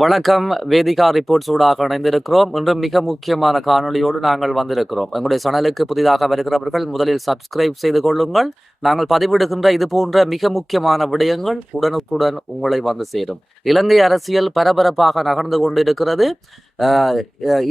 வணக்கம். வேதிகா ரிப்போர்ட்ஸ் ஊடாக இணைந்திருக்கிறோம். இன்று மிக முக்கியமான காணொளியோடு நாங்கள் வந்திருக்கிறோம். எங்களுடைய சேனலுக்கு புதிதாக வருகிறவர்கள் முதலில் சப்ஸ்கிரைப் செய்து கொள்ளுங்கள். நாங்கள் பதிவிடுகின்ற இது போன்ற மிக முக்கியமான விடயங்கள் உடனுக்குடன் உங்களை வந்து சேரும். இலங்கை அரசியல் பரபரப்பாக நகர்ந்து கொண்டிருக்கிறது.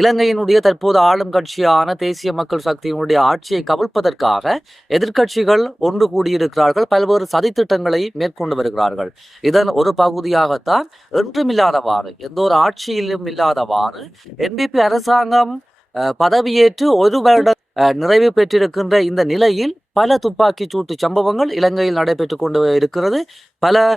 இலங்கையினுடைய தற்போது ஆளும் கட்சியான தேசிய மக்கள் சக்தியினுடைய ஆட்சியை கவிழ்ப்பதற்காக எதிர்க்கட்சிகள் ஒன்று கூடியிருக்கிறார்கள். பல்வேறு சதித்திட்டங்களை மேற்கொண்டு வருகிறார்கள். இதன் ஒரு பகுதியாகத்தான் என்றுமில்லாதவாறு எந்த ஒரு ஆட்சியிலும் இல்லாதவாறு என்பிபி அரசாங்கம் அஹ், பதவியேற்று ஒரு வருடம் அஹ், நிறைவு பெற்றிருக்கின்ற இந்த நிலையில் பல துப்பாக்கிச் சூட்டு சம்பவங்கள் இலங்கையில் நடைபெற்று கொண்டு இருக்கிறது. பல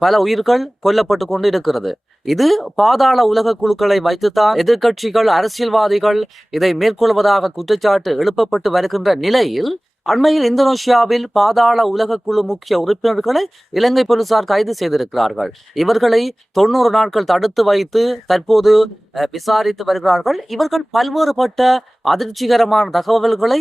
பல உயிர்கள் கொல்லப்பட்டு கொண்டு இருக்கிறது. இது பாதாள உலக குழுக்களை வைத்துத்தான் எதிர்க்கட்சிகள் அரசியல்வாதிகள் இதை மேற்கொள்வதாக குற்றச்சாட்டு எழுப்பப்பட்டு வருகின்ற நிலையில் அண்மையில் இந்தோனேஷியாவில் பாதாள உலக குழு முக்கிய உறுப்பினர்களை இலங்கை போலீசார் கைது செய்திருக்கிறார்கள். இவர்களை தொண்ணூறு நாட்கள் தடுத்து வைத்து தற்போது அஹ், விசாரித்து வருகிறார்கள். இவர்கள் பல்வேறுபட்ட அதிர்ச்சிகரமான தகவல்களை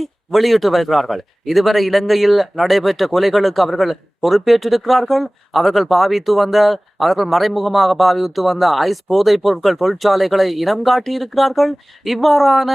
வெளியிட்டு வருகிறார்கள். இதுவரை இலங்கையில் நடைபெற்ற கொலைகளுக்கு அவர்கள் பொறுப்பேற்றிருக்கிறார்கள். அவர்கள் பாவித்து வந்த அவர்கள் மறைமுகமாக பாவித்து வந்த ஐஸ் போதைப் பொருட்கள் தொழிற்சாலைகளை இனம் காட்டியிருக்கிறார்கள். இவ்வாறான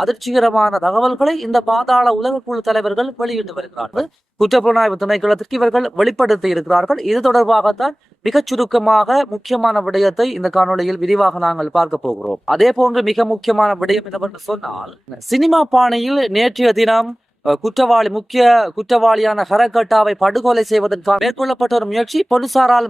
அதிர்ச்சிகரமான தகவல்களை இந்த பாதாள உலக குழு தலைவர்கள் வெளியிட்டு வருகிறார்கள். குற்றப்புலனாய்வு திணைக்களத்திற்கு இவர்கள் வெளிப்படுத்தி இருக்கிறார்கள். இது தொடர்பாகத்தான் மிகச் சுருக்கமாக முக்கியமான விடயத்தை இந்த காணொளியில் விரிவாக நாங்கள் பார்க்க போகிறோம். அதே போன்று மிக முக்கியமான விடயம் என்னவென்று சொன்னால் சினிமா பாணியில் நேற்றைய தினம் குற்றவாளி முக்கிய குற்றவாளியான ஹரகட்டாவை படுகொலை செய்வதற்காக மேற்கொள்ளப்பட்ட ஒரு முயற்சி போலீசாரால்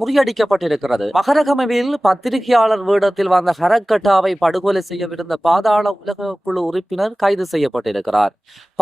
முறியடிக்கப்பட்டிருக்கிறது. மகரகமவில் பத்திரிகையாளர் வேடத்தில் வந்த ஹரகட்டாவை படுகொலை செய்யவிருந்த பாதாள உலக குழு உறுப்பினர் கைது செய்யப்பட்டிருக்கிறார்.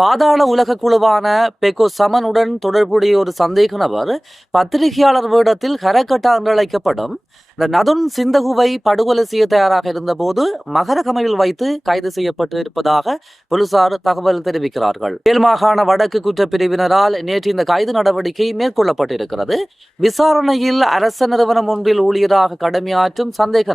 பாதாள உலக குழுவான பெகோ சமனுடன் தொடர்புடைய ஒரு சந்தேக நபர் பத்திரிகையாளர் வேடத்தில் ஹரகட்டா என்று அழைக்கப்படும் இந்த நதுன் சிந்தகுவை படுகொலை செய்ய தயாராக இருந்தபோது மகரகமையில் வைத்து கைது செய்யப்பட்டு இருப்பதாக போலீசார் தகவல் தெரிவிக்கிறார்கள். மாகாண வடக்கு குற்றப்பிரிவினரால் நேற்று இந்த கைது நடவடிக்கை மேற்கொள்ளப்பட்டிருக்கிறது. விசாரணையில் அரச நிறுவனம் ஒன்றில் ஊழியராக கடமையாற்றும் சந்தேக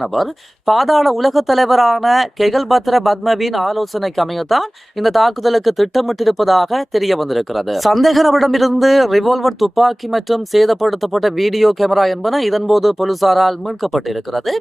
நபர் பாதாள உலக தலைவரான கெகல்பத்ர பத்மவின் ஆலோசனைக்கு அமையத்தான் இந்த தாக்குதலுக்கு திட்டமிட்டிருப்பதாக தெரிய வந்திருக்கிறது. சந்தேக நபரிடமிருந்து ரிவால்வர் துப்பாக்கி மற்றும் சேதப்படுத்தப்பட்ட வீடியோ கேமரா என்பன இதன்போது போலீசாரால் மீட்கப்பட்டிருக்கிறது.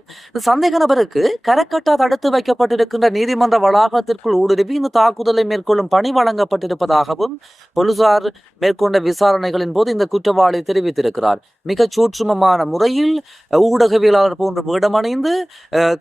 சந்தேக நபருக்கு கரக்கட்டா தடுத்து வைக்கப்பட்டிருக்கின்ற நீதிமன்ற வளாகத்திற்குள் ஊடுருவி இந்த தாக்குதலை மேற்கொள்ளும் பணி வழங்கப்பட்டிருப்பதாக வழங்கப்பட்டிருப்பதாகவும் போலீசார் மேற்கொண்ட விசாரணைகளின் போது இந்த குற்றவாளி தெரிவித்திருக்கிறார். மிகச் சூற்றுமமான முறையில் ஊடகவியலாளர் போன்ற வேடமணிந்து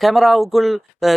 கேமராவுக்குள்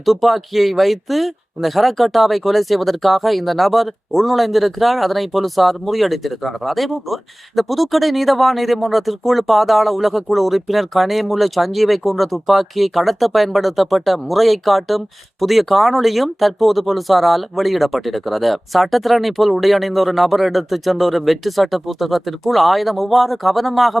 துப்பாக்கியை வைத்து இந்த ஹரக்கட்டாவை கொலை செய்வதற்காக இந்த நபர் உள்நுழைந்திருக்கிறார் அதனை போலீசார் முறியடித்திருக்கிறார்கள். அதே போன்று இந்த புதுக்கடை நீதவான் நீதிமன்றத்திற்குள் பாதாள உலக குழு உறுப்பினர் கனேமுல்ல சஞ்சீவை கொன்ற துப்பாக்கியை கடத்த பயன்படுத்தப்பட்ட முறையை காட்டும் புதிய காணொளியும் தற்போது போலீசாரால் வெளியிடப்பட்டிருக்கிறது. சட்டத்திறனை போல் உடையணிந்த ஒரு நபர் எடுத்து சென்ற ஒரு வெற்று சட்ட புத்தகத்திற்குள் ஆயுதம் எவ்வாறு கவனமாக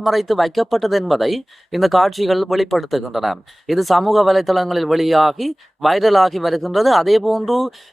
மறைத்து வைக்கப்பட்டது என்பதை இந்த காட்சிகள் வெளிப்படுத்துகின்றன. இது சமூக வலைதளங்களில் வெளியாகி வைரலாகி வருகின்றது. அதே போன்று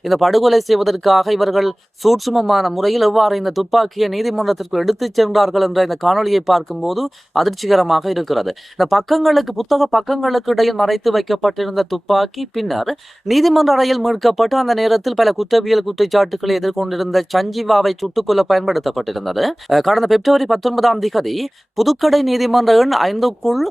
இந்த படுகொலை செய்வதற்காக இவர்கள் சூட்சுமமான முறையில் எவ்வாறு இந்த துப்பாக்கியை நீதிமன்றத்திற்கு எடுத்துச் சென்றார்கள் என்ற இந்த காணொளியை பார்க்கும்போது அதிர்ச்சிகரமாக இருக்கிறது. இந்த பக்கங்களுக்கு புத்தக பக்கங்களுக்கு இடையில் மறைத்து வைக்கப்பட்டிருந்த துப்பாக்கி பின்னர் நீதிமன்ற அறையில் மீட்கப்பட்டு அந்த நேரத்தில் பல குற்றவியல் குற்றச்சாட்டுகளை எதிர்கொண்டிருந்த சஞ்சீவாவை சுட்டுக்கொள்ள பயன்படுத்தப்பட்டிருந்தது. கடந்த பிப்ரவரி பத்தொன்பதாம் திகதி புதுக்கடை நீதிமன்ற எண் ஐந்துக்குள்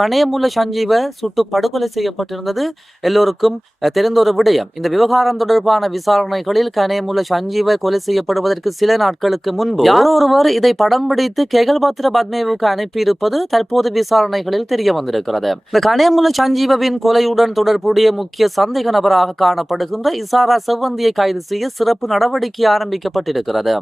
கணேமுல்ல சஞ்சீவ சுட்டு படுகொலை செய்யப்பட்டிருந்தது. எல்லோருக்கும் தெரிந்த ஒரு விடயம். இந்த விவகாரம் தொடர்பான விசாரணைகளில் கனேமுல்ல சஞ்சீவ கொலை செய்யப்படுவதற்கு சில நாட்களுக்கு முன்பு யாரோ? ஒருவர் இதை படம் பிடித்து கெகல்பத்ர பத்மேவுக்கு அனுப்பியிருப்பது தற்போது விசாரணைகளில் தெரிய வந்திருக்கிறது. இந்த கனேமுல்ல சஞ்சீவவின் கொலையுடன் தொடர்புடைய முக்கிய சந்தேக நபராக காணப்படுகின்ற இசாரா செவ்வந்தியை கைது செய்ய சிறப்பு நடவடிக்கை ஆரம்பிக்கப்பட்டிருக்கிறது.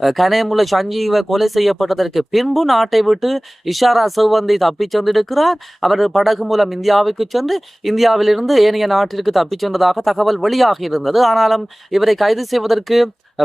அஹ், கனேமுல்ல சஞ்சீவ கொலை செய்யப்பட்டதற்கு பின்பு நாட்டை விட்டு இஷாரா செவ்வந்தி தப்பிச் சென்றிருக்கிறார். அவர் படகு மூலம் இந்தியாவுக்கு சென்று இந்தியாவிலிருந்து ஏனைய நாட்டிற்கு தப்பிச் சென்றதாக தகவல் வெளியாகி இருந்தது ஆனாலும் இவரை கைது செய்வதற்கு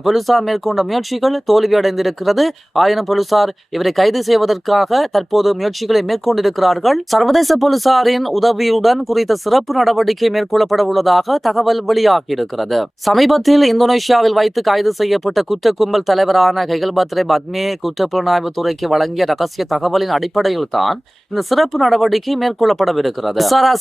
பொலிசார் மேற்கொண்ட முயற்சிகள் தோல்வியடைந்திருக்கிறது. ஆயினும் பொலிசார் இவரை கைது செய்வதற்காக தற்போது முயற்சிகளை மேற்கொண்டிருக்கிறார்கள். சர்வதேச போலீசாரின் உதவியுடன் குறித்த சிறப்பு நடவடிக்கை மேற்கொள்ளப்பட உள்ளதாக தகவல் வெளியாகி இருக்கிறது சமீபத்தில் இந்தோனேஷியாவில் வைத்து கைது செய்யப்பட்ட குற்ற கும்பல் தலைவரான கைகல்பத்ரே பத்மே குற்றப்புலனாய்வு துறைக்கு வழங்கிய ரகசிய தகவலின் அடிப்படையில் தான் இந்த சிறப்பு நடவடிக்கை மேற்கொள்ளப்படவிருக்கிறது. சாரா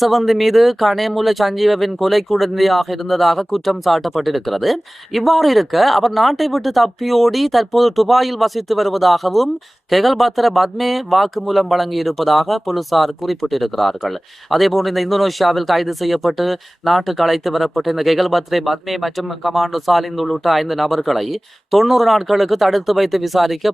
செவந்தி மீது கனேமுல சஞ்சீவவின் கொலை குழந்தையாக இருந்ததாக குற்றம் சாட்டப்பட்டிருக்கிறது. இவ்வாறு இருக்க அவர் நாட்டை விட்டு தப்பியோடி தற்போது துபாயில் வசித்து வருவதாகவும் கெகல்பத்ர பத்மே வாக்குமூலம் வழங்கியிருப்பதாக போலீசார் குறிப்பிட்டிருக்கிறார்கள். அதேபோன்று இந்த இந்தோனேஷியாவில் கைது செய்யப்பட்டு நாட்டுக்கு அழைத்து வரப்பட்ட இந்த கெகல் பத்ரே பத்மே மற்றும் கமாண்டோ சாலிந்த் உள்ளிட்ட ஐந்து நபர்களை தொண்ணூறு நாட்களுக்கு தடுத்து வைத்து விசாரிக்க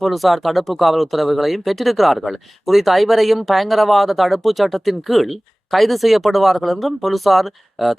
போலீசார் தடுப்பு காவல் உத்தரவுகளையும் பெற்றிருக்கிறார்கள். குறித்த ஐவரையும் பயங்கரவாத தடுப்பு சட்டத்தின் கீழ் கைது செய்யப்படுவார்கள் என்றும் போலீசார்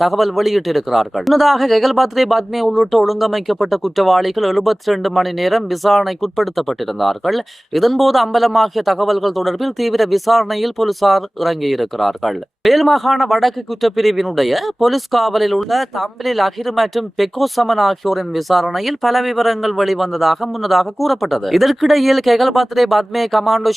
தகவல் வெளியிட்டிருக்கிறார்கள். முன்னதாக கெகல் பத்மே உள்ளிட்ட ஒழுங்கமைக்கப்பட்ட குற்றவாளிகள் எழுபத்தி ரெண்டு மணி நேரம் விசாரணைக்குட்படுத்தப்பட்டிருந்தார்கள் இதன்போது அம்பலமாகிய தகவல்கள் தொடர்பில் தீவிர விசாரணையில் போலீசார் இறங்கியிருக்கிறார்கள். மேல் மாகாண வடக்கு குற்றப்பிரிவினுடைய போலீஸ் காவலில் உள்ள தம்பிலில் அகிர் மற்றும் பெக்கோசமன் ஆகியோரின் விசாரணையில் பல விவரங்கள் வெளிவந்ததாக முன்னதாக கூறப்பட்டது. இதற்கிடையில் கெகல்பாத்ரே பத்மே கமாண்டோ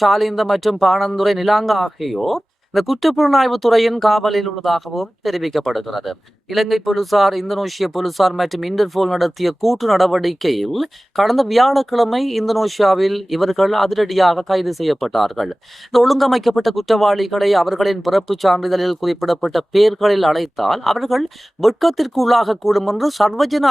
ஷாலிந்த மற்றும் பானந்துரை நிலாங்க ஆகியோர் இந்த குற்றப்புலனாய்வு துறையின் காவலில் உள்ளதாகவும் தெரிவிக்கப்படுகிறது. இலங்கை போலீசார் இந்தோனேஷிய போலீசார் மற்றும் இன்டர்போல் நடத்திய கூட்டு நடவடிக்கையில் கடந்த வியாழக்கிழமை இந்தோனேஷியாவில் இவர்கள் அதிரடியாக கைது செய்யப்பட்டார்கள். இந்த ஒழுங்கமைக்கப்பட்ட குற்றவாளிகளை அவர்களின் பிறப்பு சான்றிதழில் குறிப்பிடப்பட்ட பெயர்களில் அழைத்தால் அவர்கள் வெட்கத்திற்கு உள்ளாகக்கூடும் என்று சர்வஜன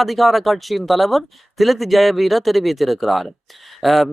அதிகார கட்சியின் தலைவர் திலக் ஜெயவீர தெரிவித்திருக்கிறார்.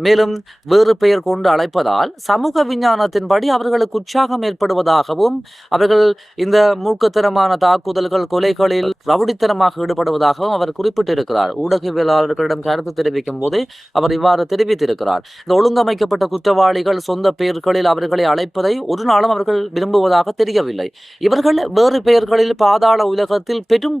மேலும் வேறு பெயர் கொண்டு அழைப்பதால் சமூக விஞ்ஞானத்தின்படி அவர்களுக்கு உற்சாகம் ஏற்படுவதாகவும் அவர்கள் இந்த மூர்க்கத்தனமான தாக்குதல்கள் கொலைகளில் ரவுடித்தனமாக ஈடுபடுவதாகவும் அவர் குறிப்பிட்டிருக்கிறார். ஊடகவியலாளர்களிடம் கருத்து தெரிவிக்கும் போதே அவர் இவ்வாறு தெரிவித்திருக்கிறார். இந்த ஒழுங்கமைக்கப்பட்ட குற்றவாளிகள் சொந்த பெயர்களில் அவர்களை அழைப்பதை ஒரு நாளும் அவர்கள் விரும்புவதாக தெரியவில்லை. இவர்கள் வேறு பெயர்களில் பாதாள உலகத்தில் பெரும்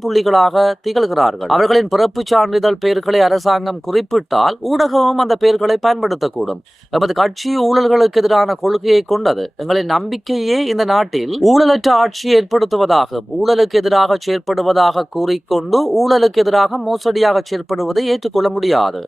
புள்ளிகளாக திகழ்கிறார்கள். அவர்களின் பிறப்புச் சான்றிதழ் பெயர்களை அரசாங்கம் குறிப்பிட்டால் ஊடகமும் அந்த பெயர்களை பயன்படுத்தக்கூடும். எமது கட்சி ஊழல்களுக்கு எதிரான கொள்கையை கொண்டது. எங்களின் நம்பிக்கையே இந்த நாட்டில் ஊழலற்ற ஆட்சியை ஏற்படுத்துவதாகும் ஊழலுக்கு எதிராக செயற்படுவதாக கூறிக்கொண்டு ஊழலுக்கு எதிராக மோசடியாக செயற்படுவதை ஏற்றுக்கொள்ள முடியாது.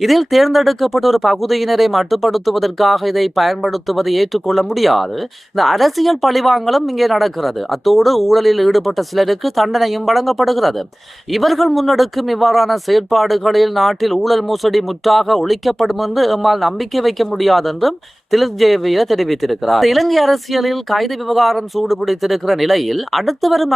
இதில் தேர்ந்தெடுக்கப்பட்ட ஒரு பகுதியினரை மட்டுப்படுத்துவதற்காக இதை பயன்படுத்துவதை ஏற்றுக்கொள்ள முடியாது. இந்த அரசியல் பழிவாங்கலும் இங்கே நடக்கிறது. அத்தோடு ஊழலில் ஈடுபட்ட சிலருக்கு தண்டனையும் வழங்கப்படுகிறது. இவர்கள் முன்னெடுக்கும் இவ்வாறான செயற்பாடுகளில் நாட்டில் ஊழல் மோசடி முற்றாக ஒழிக்கப்படும் என்று எம்மால் நம்பிக்கை வைக்க முடியாது என்றும் திலித் ஜெயவீர தெரிவித்திருக்கிறார். இலங்கை அரசியலில் கைது விவகாரம் சூடுபிடித்திருக்கிற நிலையில் அடுத்து வரும்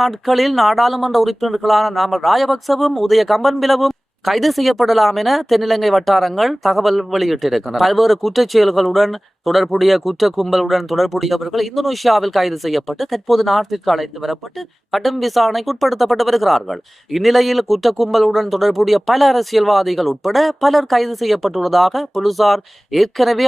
நாட்களில் நாடாளுமன்ற உறுப்பினர்களான நாமல் ராஜபக்சவும் உதய கம்பன்பிலவும் கைது செய்யப்படலாம் என தென்னிலங்கை வட்டாரங்கள் தகவல் வெளியிட்டிருக்கின்றன. பல்வேறு குற்றச் செயல்களுடன் தொடர்புடைய குற்ற கும்பலுடன் தொடர்புடையவர்கள் இந்தோனேஷியாவில் கைது செய்யப்பட்டு தற்போது நாட்டிற்கு அழைத்து வரப்பட்டு கடும் விசாரணைக்கு உட்படுத்தப்பட்டு வருகிறார்கள். இந்நிலையில் குற்ற கும்பலுடன் தொடர்புடைய பல அரசியல்வாதிகள் உட்பட பலர் கைது செய்யப்பட்டுள்ளதாக போலீசார் ஏற்கனவே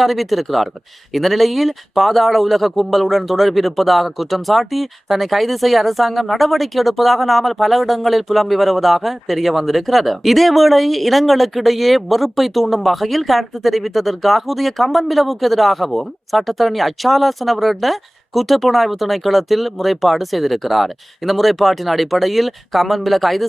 அறிவித்திருக்கிறார்கள். இந்த நிலையில் பாதாள உலக கும்பலுடன் தொடர்பிருப்பதாக குற்றம் சாட்டி தன்னை கைது செய்ய அரசாங்கம் நடவடிக்கை எடுப்பதாக நாமல் பல இடங்களில் புலம்பி வருவதாக தெரிய வந்திருக்கிறது இதேவேளை இனங்களுக்கிடையே வெறுப்பை தூண்டும் வகையில் கருத்து தெரிவித்ததற்காக உதய கம்பன் விளவுக்கு எதிராகவும் சட்டத்தரணி அச்சாலாசன் அவரிடம் குற்றப்புலனாய்வு திணைக்களத்தில் முறைப்பாடு செய்திருக்கிறார். இந்த முறைப்பாட்டின் அடிப்படையில் கம்பன்பில கைது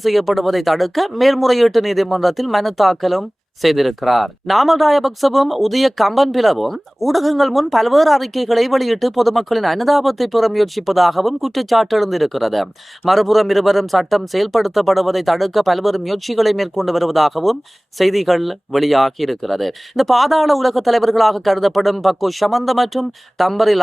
செய்யப்படுவதை தடுக்க மேல்முறையீட்டு நீதிமன்றத்தில் மனு தாக்கலும் செய்திருக்கிறார். நாமல் ராயபக்சவும் உதய கம்பன் பிளவும் ஊடகங்கள் முன் பல்வேறு அறிக்கைகளை வெளியிட்டு பொதுமக்களின் அனுதாபத்தை பெற முயற்சிப்பதாகவும் குற்றச்சாட்டு எழுந்திருக்கிறது. மறுபுறம் இருவரும் சட்டம் செயல்படுத்தப்படுவதை தடுக்க பல்வேறு முயற்சிகளை மேற்கொண்டு வருவதாகவும் செய்திகள் வெளியாகி இருக்கிறது. இந்த பாதாள உலக தலைவர்களாக கருதப்படும் பக்கோ சமந்த மற்றும் தம்பரி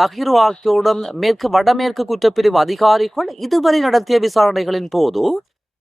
லஹிரு ஆகியோரிடம் மேற்கு வடமேற்கு குற்றப்பிரிவு அதிகாரிகள் இதுவரை நடத்திய விசாரணைகளின் போது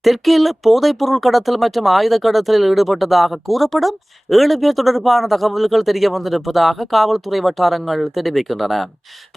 தெற்கில் போதைப்பொருள் கடத்தல் மற்றும் ஆயுத கடத்தலில் ஈடுபட்டதாக கூறப்படும் ஏழு பேர் தொடர்பான தகவல்கள் தெரிய வந்திருப்பதாக காவல்துறை வட்டாரங்கள் தெரிவிக்கின்றன.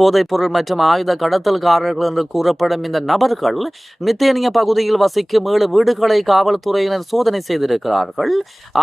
போதைப்பொருள் மற்றும் ஆயுத கடத்தல்காரர்கள் என்று கூறப்படும் இந்த நபர்கள் மித்தேனிய பகுதியில் வசிக்கும் ஏழு வீடுகளை காவல்துறையினர் சோதனை செய்திருக்கிறார்கள்.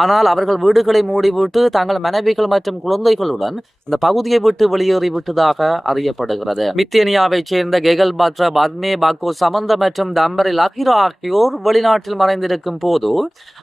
ஆனால் அவர்கள் வீடுகளை மூடிவிட்டு தங்கள் மனைவிகள் மற்றும் குழந்தைகளுடன் இந்த பகுதியை விட்டு வெளியேறிவிட்டதாக அறியப்படுகிறது. மித்தேனியாவைச் சேர்ந்த கெகல் பாத்ரா பத்மே பாக்கோ சமந்த மற்றும் தம்பரில் அகிரா ஆகியோர் வெளிநாட்டில் மறைந்திருக்கும் போது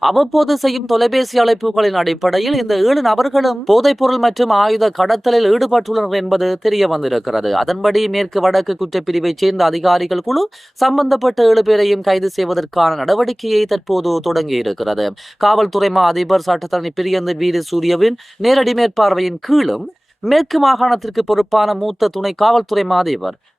அவ்வப்போது செய்யும் தொலைபேசி அழைப்புகளின் அடிப்படையில் இந்த ஏழு நபர்களும் போதைப்பொருள் மற்றும் ஆயுத கடத்தலில் ஈடுபட்டுள்ளனர் என்பது தெரிய வந்திருக்கிறது. அதன்படி மேற்கு வடக்கு குற்றப்பிரிவைச் சேர்ந்த அதிகாரிகள் குழு சம்பந்தப்பட்ட ஏழு பேரையும் கைது செய்வதற்கான நடவடிக்கையை தற்போது தொடங்கியிருக்கிறது. காவல்துறை மா அதிபர் சட்டத்தரணி பிரியந்த வீர சூரியவின் நேரடி மேற்பார்வையின் கீழும் மேற்கு மாகாணத்திற்கு பொறுப்பான மூத்த துணை காவல்துறை மாதேவர்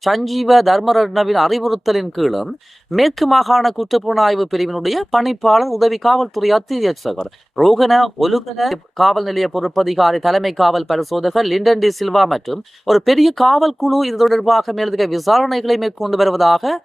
சஞ்சீவ தர்மரட்னவின் அறிவுறுத்தலின் கீழும் மேற்கு மாகாண குற்றப்புலனாய்வு பிரிவினுடைய பணிப்பாளர் உதவி காவல்துறை அத்தியட்சகர் ரோகன ஒலுகன காவல் நிலைய பொறுப்பதிகாரி தலைமை காவல் பரிசோதகர் லிண்டன் டி சில்வா மற்றும் ஒரு பெரிய காவல் குழு இது தொடர்பாக மேலதிக விசாரணைகளை மேற்கொண்டு வருவதாக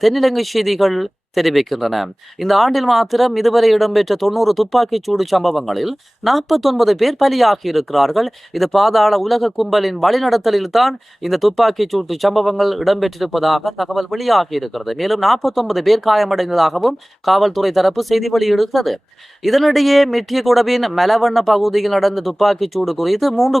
தென்னிலங்கை செய்திகள் தெரிவிக்கின்றன. இந்த ஆண்டில் மாத்திரம் இதுவரை இடம்பெற்ற தொண்ணூறு துப்பாக்கிச் சூடு சம்பவங்களில் நாற்பத்தொன்பது பேர் பலியாகி இருக்கிறார்கள். இது பாதாள உலக கும்பலின் வழிநடத்தலில் தான் இந்த துப்பாக்கிச் சூட்டு சம்பவங்கள் இடம்பெற்றிருப்பதாக தகவல் வெளியாகி இருக்கிறது. மேலும் நாற்பத்தொன்பது பேர் காயமடைந்ததாகவும் காவல்துறை தரப்பு செய்தி வெளியிடுகிறது. இதனிடையே மிட்டியகுடவின் மெலவண்ண பகுதியில் நடந்த துப்பாக்கிச் சூடு குறித்து மூன்று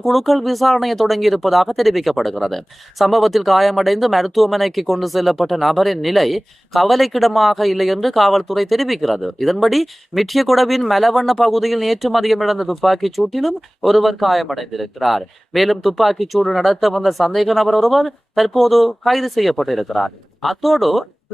குழுக்கள் விசாரணையை தொடங்கி இருப்பதாக தெரிவிக்கப்படுகிறது. சம்பவத்தில் காயமடைந்து மருத்துவமனைக்கு கொண்டு செல்லப்பட்ட நபரின் நிலை கவலைக்கிடமாக இல்லை என்று காவல்துறை தெரிவிக்கிறது. இதன்படி மிட்டியகுடவின் மலவண்ண பகுதியில் நேற்று மதியம் நடந்த துப்பாக்கிச் சூட்டிலும் ஒருவர் காயமடைந்திருக்கிறார். மேலும் துப்பாக்கிச் சூடு நடத்த வந்த சந்தேக நபர் ஒருவர் தற்போது கைது செய்யப்பட்டிருக்கிறார். அத்தோடு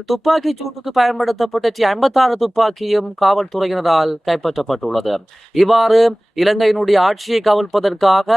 துப்பாக்கிச் சூட்டுக்கு பயன்படுத்தப்பட்ட டி ஐம்பத்தாறு துப்பாக்கியும் காவல்துறையினரால் கைப்பற்றப்பட்டுள்ளது. இவ்வாறு இலங்கையினுடைய ஆட்சியை கவிழ்ப்பதற்காக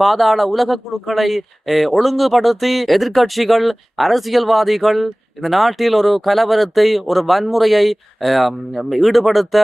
பாதாள உலக குழுக்களை ஒழுங்குபடுத்தி எதிர்க்கட்சிகள் அரசியல்வாதிகள் இந்த நாட்டில் ஒரு கலவரத்தை ஒரு வன்முறையை ஈடுபடுத்த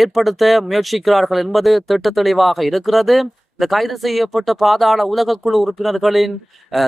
ஏற்படுத்த முயற்சிக்கிறார்கள் என்பது திட்ட தெளிவாக இருக்கிறது. இந்த கைது செய்யப்பட்ட பாதாள உலக குழு உறுப்பினர்களின்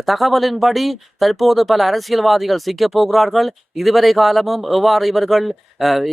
தகவலின்படி தற்போது பல அரசியல்வாதிகள் சிக்கப் போகிறார்கள். இதுவரை காலமும் எவ்வாறு இவர்கள்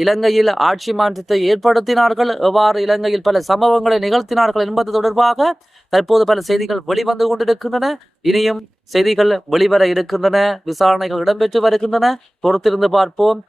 இலங்கையில் ஆட்சி மாற்றத்தை ஏற்படுத்தினார்கள் எவ்வாறு இலங்கையில் பல சம்பவங்களை நிகழ்த்தினார்கள் என்பது தொடர்பாக தற்போது பல செய்திகள் வெளிவந்து கொண்டிருக்கின்றன. இனியும் செய்திகள் வெளிவர இருக்கின்றன விசாரணைகள் இடம்பெற்று வருகின்றன. பொறுத்திருந்து பார்ப்போம்.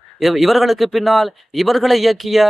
இவர்களுக்கு பின்னால் இவர்களை இயக்கிய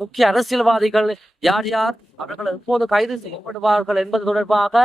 முக்கிய அரசியல்வாதிகள் யார் யார்? அவர்கள் எப்போது கைது செய்யப்படுவார்கள் என்பது தொடர்பாக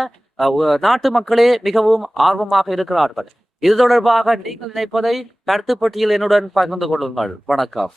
நாட்டு மக்களே மிகவும் ஆர்வமாக இருக்கிறார்கள். இது தொடர்பாக நீங்கள் நினைப்பதை கருத்து பட்டியல் என்னுடன் பகிர்ந்து கொள்ளுங்கள். வணக்கம்.